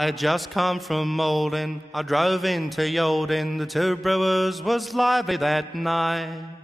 I had just come from Maldon, I drove into Yalding, the two brewers was lively that night.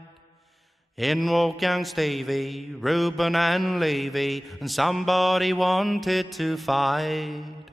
In walked young Stevie, Reuben and Levy, and somebody wanted to fight.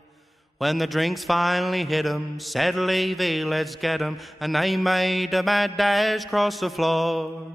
When the drinks finally hit 'em, said Levy, let's get 'em, and they made a mad dash across the floor.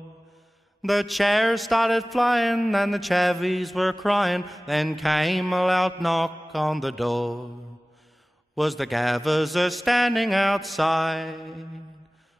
The chairs started flying and the chavies were crying, then came a loud knock on the door. Was the gavers a standing outside?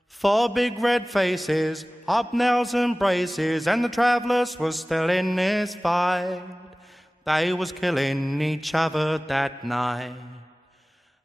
Four big red faces, hobnails and braces, and the travellers was still in this fight. They was killing each other that night.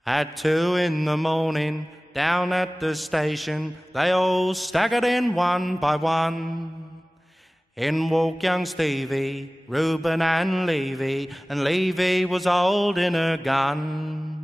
At two in the morning, down at the station, they all staggered in one by one. In walked young Stevie, Reuben and Levy, and Levy was holding a gun.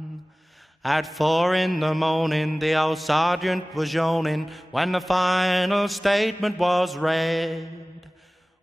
At four in the morning, the old sergeant was yawning when the final statement was read.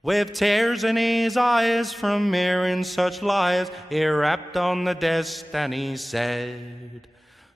With tears in his eyes from hearing such lies, he rapped on the desk and he said,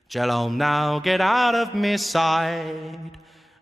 Jello, now get out of me sight.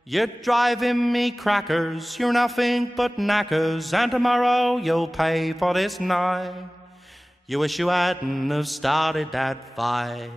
You're driving me crackers, you're nothing but knackers, and tomorrow you'll pay for this night. You wish you hadn't have started that fight.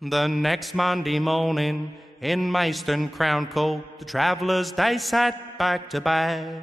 The next Monday morning, in Maidstone Crown Court, the travellers they sat back to back.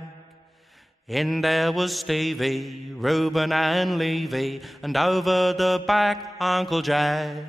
In there was Stevie, Reuben and Levy, and over the back Uncle Jack.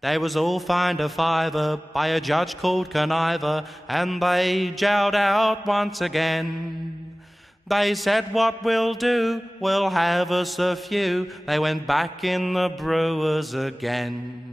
They was all fined a fiver by a judge called Conniver, and they jowled out once again. They said, What we'll do, we'll have us a few. They went back in the brewers again.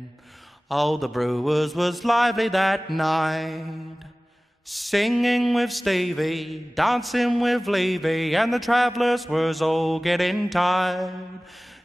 Oh, the brewers was lively that night. Singing with Stevie, dancing with Levy, and the travellers was all getting tired.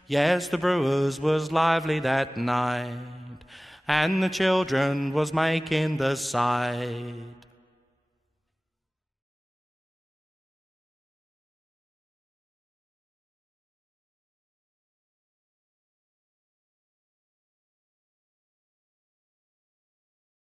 Yes, the brewers was lively that night, and the children was making the sight.